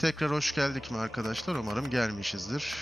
Tekrar hoş geldik mi arkadaşlar? Umarım gelmişizdir.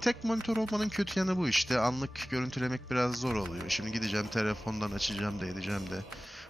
Tek monitör olmanın kötü yanı bu işte. Anlık görüntülemek biraz zor oluyor. Şimdi gideceğim telefondan açacağım da edeceğim de.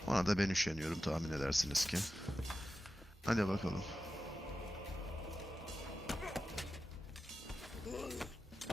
Ona da ben üşeniyorum tahmin edersiniz ki. Hadi bakalım.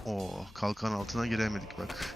Oo, kalkan altına giremedik bak.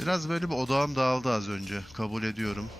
Biraz böyle bir odağım dağıldı az önce. Kabul ediyorum.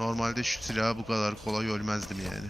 Normalde şu silahı bu kadar kolay ölmezdim yani.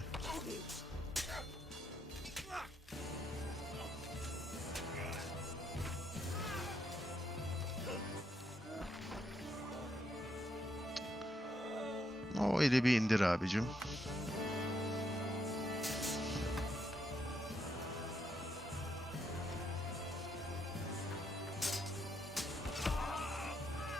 O eli bir indir abicim.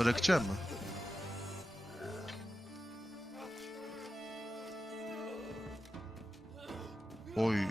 Bırakacak mı? Oy.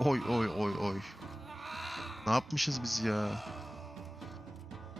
Oy oy oy oy. Ne yapmışız biz ya?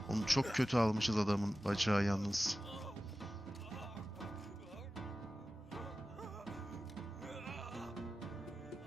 Onu çok kötü almışız adamın bacağı yalnız.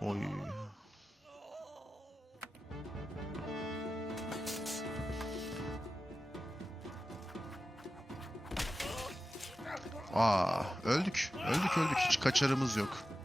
Oy. Aa, öldük. Öldük öldük. Hiç kaçarımız yok.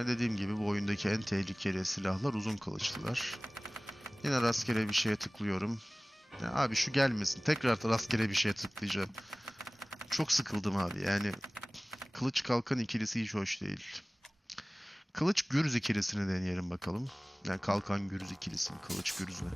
Yine dediğim gibi bu oyundaki en tehlikeli silahlar uzun kılıçlılar. Yine rastgele bir şeye tıklıyorum. Ya abi şu gelmesin. Tekrar rastgele bir şeye tıklayacağım. Çok sıkıldım abi. Yani kılıç kalkan ikilisi hiç hoş değil. Kılıç gürüz ikilisini deneyelim bakalım. Yani kalkan gürüz ikilisini. Kılıç gürüzle.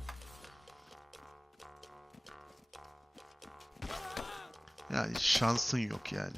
Yani şansın yok yani.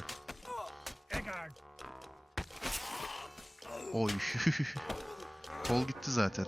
Oy. Kol gitti zaten.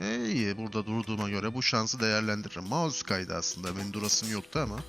İyi burada durduğuma göre bu şansı değerlendiririm. Mouse kaydı aslında. Benim durasım yoktu ama.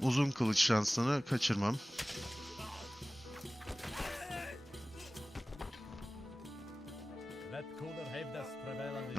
Uzun kılıç şansını kaçırmam.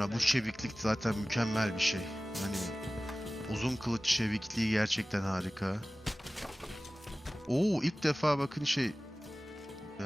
Ya bu çeviklik zaten mükemmel bir şey. Hani uzun kılıç çevikliği gerçekten harika. Oo ilk defa bakın şey eee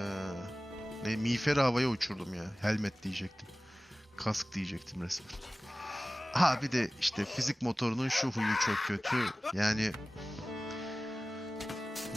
ne miğferi havaya uçurdum ya. Helmet diyecektim. Kask diyecektim resmen. Ha bir de işte fizik motorunun şu huyu çok kötü. Yani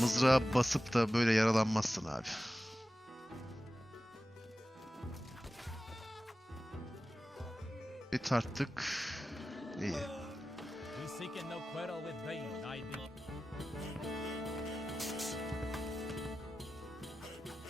mızrağa basıp da böyle yaralanmazsın abi. Tarttık. İyi.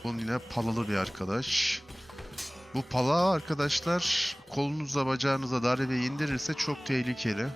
Bunun yine palalı bir arkadaş. Bu pala arkadaşlar kolunuza bacağınıza darbe indirirse çok tehlikeli.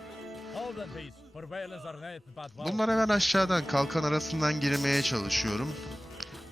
Bunlar hemen aşağıdan kalkan arasından girmeye çalışıyorum.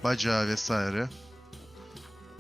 Bacağı vesaire.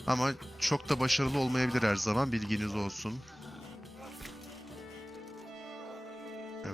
Ama çok da başarılı olmayabilir her zaman bilginiz olsun.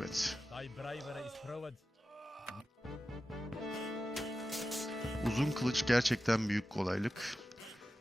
Evet. Uzun kılıç gerçekten büyük kolaylık.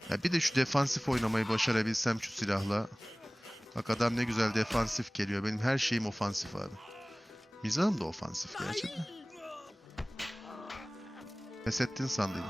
Ya bir de şu defansif oynamayı başarabilsem şu silahla. Bak adam ne güzel defansif geliyor. Benim her şeyim ofansif abi. Mizahım da ofansif gerçi de. Pes ettin sandım.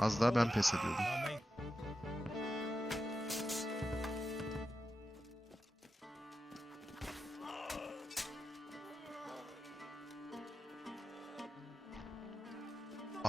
Az daha ben pes ediyordum.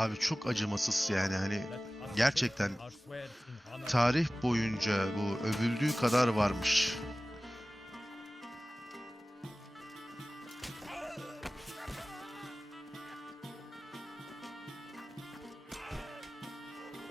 Abi çok acımasız yani hani gerçekten tarih boyunca bu övüldüğü kadar varmış.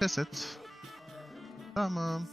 Pes et. Tamam.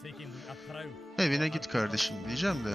Evine git kardeşim diyeceğim de.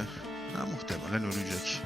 Ha, muhtemelen ölecek.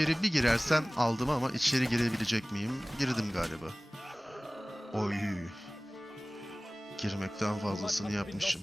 İçeri bir girersem aldım ama içeri girebilecek miyim? Girdim galiba. Oy. Girmekten fazlasını yapmışım.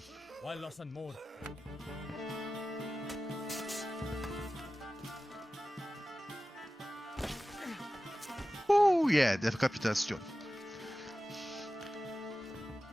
Oh yeah, dekapitasyon.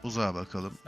Uzağa bakalım.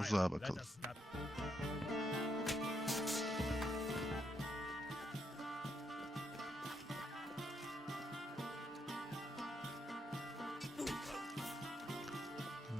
Uzağa bakalım.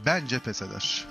Bence pes eder.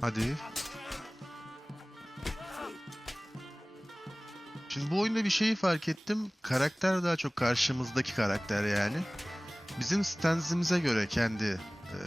Hadi. Şimdi bu oyunda bir şeyi fark ettim. Karakter daha çok karşımızdaki karakter yani. Bizim stanzimize göre kendi e,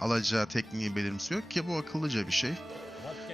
alacağı tekniği belirsiyor ki bu akıllıca bir şey.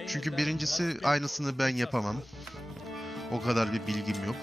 Çünkü is birincisi aynısını ben yapamam. O kadar bir bilgim yok.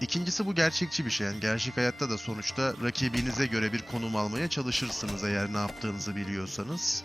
İkincisi bu gerçekçi bir şey. Yani gerçek hayatta da sonuçta rakibinize göre bir konum almaya çalışırsınız eğer ne yaptığınızı biliyorsanız.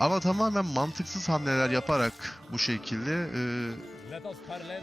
Ama tamamen mantıksız hamleler yaparak bu şekilde e,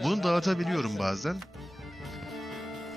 bunu dağıtabiliyorum bazen.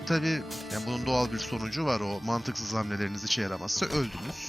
Tabi yani bunun doğal bir sonucu var. O mantıksız hamleleriniz işe yaramazsa öldünüz.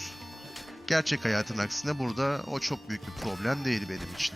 Gerçek hayatın aksine burada o çok büyük bir problem değil benim için.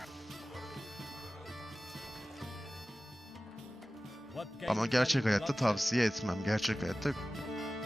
Ama gerçek hayatta tavsiye etmem. Gerçek hayatta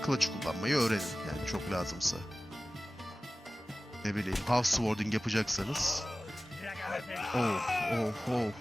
kılıç kullanmayı öğrenin yani çok lazımsa. Ne bileyim half swording yapacaksanız. Oh oh oh.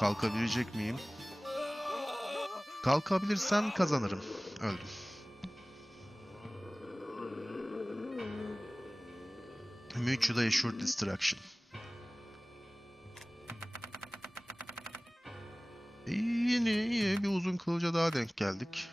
Kalkabilecek miyim? Kalkabilirsem kazanırım. Öldüm. Mutually Assured Destruction. İyi, Yine iyi bir uzun kılıca daha denk geldik.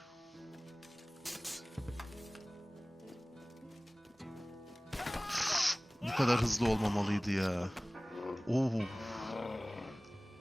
Bu kadar hızlı olmamalıydı ya. Oo.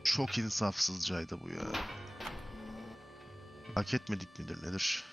Çok insafsızcaydı bu ya. Hak etmedik midir nedir?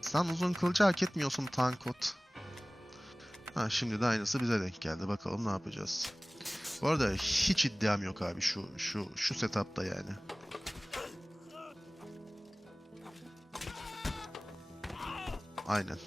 Sen uzun kılıcı hak etmiyorsun Tankot. Ha şimdi de aynısı bize denk geldi. Bakalım ne yapacağız. Bu arada hiç iddiam yok abi şu şu şu setup'ta yani. Aynen.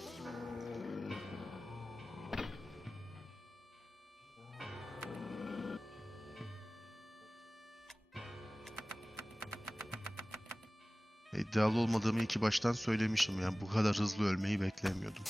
İddialı olmadığımı iki baştan söylemişim yani bu kadar hızlı ölmeyi beklemiyordum.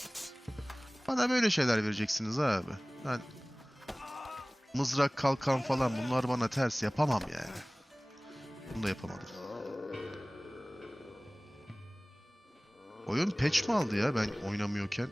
Bana böyle şeyler vereceksiniz abi. Ben mızrak kalkan falan bunlar bana ters yapamam yani. Bunu da yapamadım. Oyun patch mi aldı ya ben oynamıyorken?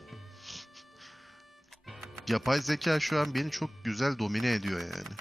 Yapay zeka şu an beni çok güzel domine ediyor yani.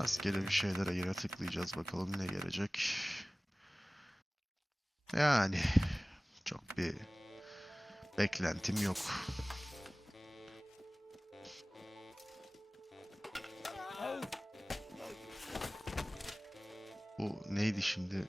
Rastgele bir şeylere yine tıklayacağız bakalım ne gelecek. Yani çok bir beklentim yok. Bu neydi şimdi?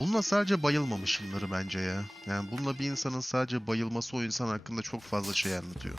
Bununla sadece bayılmamışımdır bence ya. Yani bununla bir insanın sadece bayılması o insan hakkında çok fazla şey anlatıyor.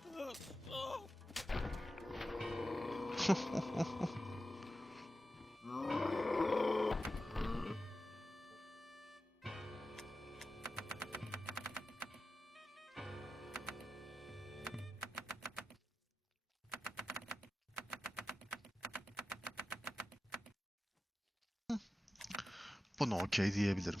Buna okey diyebilirim.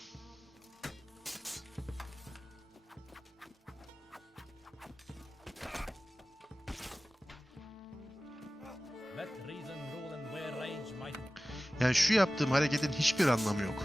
Yani şu yaptığım hareketin hiçbir anlamı yok.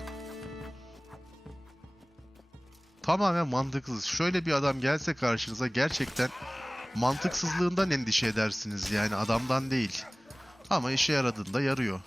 Tamamen mantıksız. Şöyle bir adam gelse karşınıza gerçekten mantıksızlığından endişe edersiniz yani adamdan değil. Ama işe yaradığında yarıyor.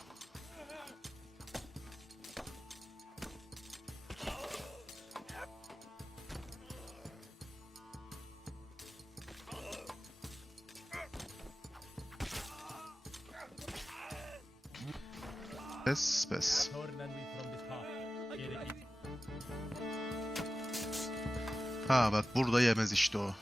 Ha bak burada yemez işte o.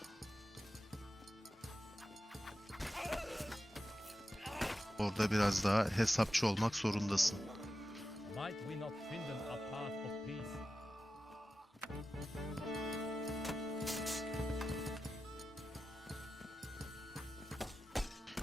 Orada biraz daha hesapçı olmak zorundasın.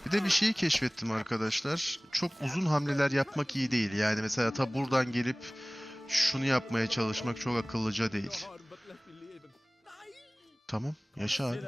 Bir de bir şeyi keşfettim arkadaşlar. Çok uzun hamleler yapmak iyi değil. Yani mesela ta buradan gelip şunu yapmaya çalışmak çok akıllıca değil. Tamam, yaşa abi.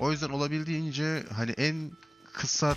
O yüzden olabildiğince hani en kısa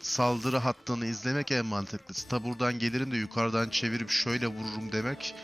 saldırı hattını izlemek en mantıklısı. Ta buradan gelirim de yukarıdan çevirip şöyle vururum demek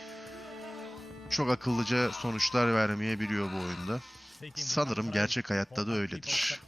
çok akıllıca sonuçlar vermeyebiliyor bu oyunda. Sanırım gerçek hayatta da öyledir.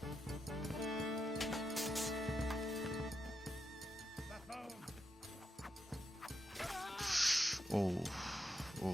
Oh. Oh.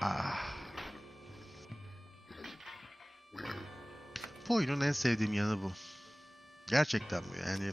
Ah. Bu oyunun en sevdiğim yanı bu. Gerçekten bu yani.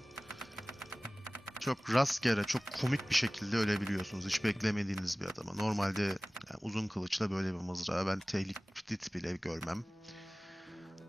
Çok rastgele, çok komik bir şekilde ölebiliyorsunuz. Hiç beklemediğiniz bir adama. Normalde yani uzun kılıçla böyle bir mızrağı ben tehdit bile görmem.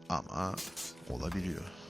Ama olabiliyor.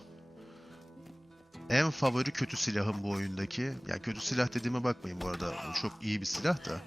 En favori kötü silahım bu oyundaki. Ya kötü silah dediğime bakmayın bu arada. O çok iyi bir silah da.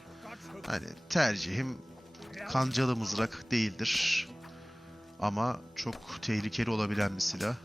Hani tercihim kancalı mızrak değildir. Ama çok tehlikeli olabilen bir silah.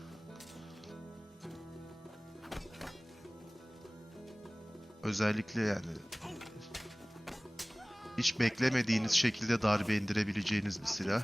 Özellikle yani hiç beklemediğiniz şekilde darbe indirebileceğiniz bir silah.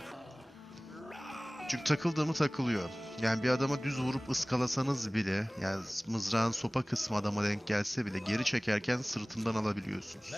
Çünkü takıldığımı takılıyor. Yani bir adama düz vurup ıskalasanız bile, yani mızrağın sopa kısmı adama denk gelse bile geri çekerken sırtından alabiliyorsunuz.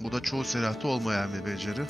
Bu da çoğu silahta olmayan bir beceri.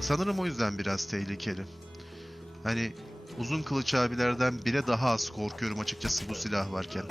Sanırım o yüzden biraz tehlikeli. Hani uzun kılıç abilerden bile daha az korkuyorum açıkçası bu silah varken.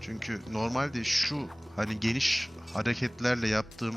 Çünkü normalde şu hani geniş hareketlerle yaptığım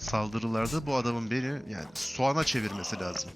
saldırılarda bu adamın beni yani soğana çevirmesi lazım.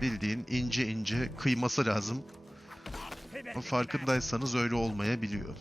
Bildiğin ince ince kıyması lazım. Ama farkındaysanız öyle olmayabiliyor.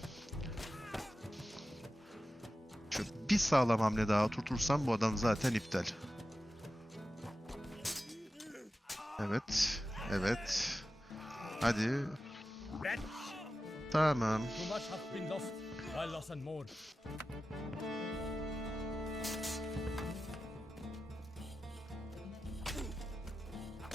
Şu bir sağlam hamle daha oturtursam bu adam zaten iptal. Evet. Evet. Hadi. Tamam.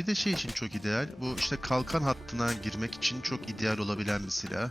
Bir de şey için çok ideal. Bu işte kalkan hattına girmek için çok ideal olabilen bir silah.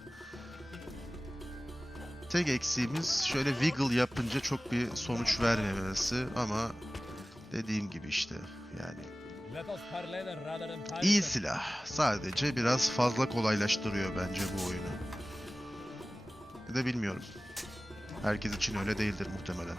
Tek eksiğimiz şöyle wiggle yapınca çok bir sonuç vermemesi ama dediğim gibi işte yani iyi silah. Sadece biraz fazla kolaylaştırıyor bence bu oyunu. Ya da bilmiyorum. Herkes için öyle değildir muhtemelen.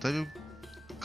Tabii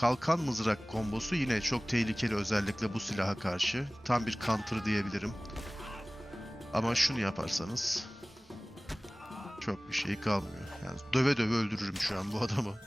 kalkan mızrak kombosu yine çok tehlikeli özellikle bu silaha karşı. Tam bir counter diyebilirim. Ama şunu yaparsanız çok bir şey kalmıyor. Yani döve döve öldürürüm şu an bu adamı.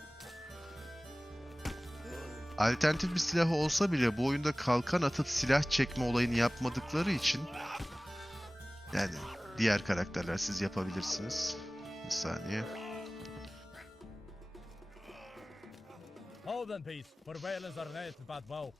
Alternatif bir silahı olsa bile bu oyunda kalkan atıp silah çekme olayını yapmadıkları için yani diğer karakterler siz yapabilirsiniz. Bir saniye. Hold in peace, are not but vow.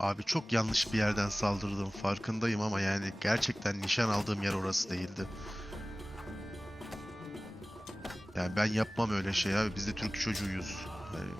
Abi çok yanlış bir yerden saldırdım farkındayım ama yani gerçekten nişan aldığım yer orası değildi. Yani ben yapmam öyle şey abi biz de Türk çocuğuyuz. Yani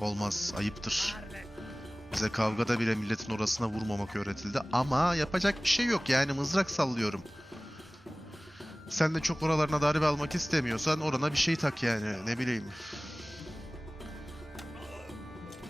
olmaz ayıptır. Bize kavgada bile milletin orasına vurmamak öğretildi ama yapacak bir şey yok yani mızrak sallıyorum. Sen de çok oralarına darbe almak istemiyorsan orana bir şey tak yani ne bileyim.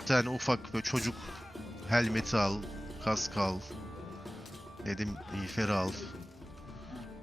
Bir tane ufak böyle çocuk helmeti al, kask al. Dedim miğferi al.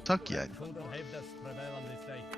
Tak yani.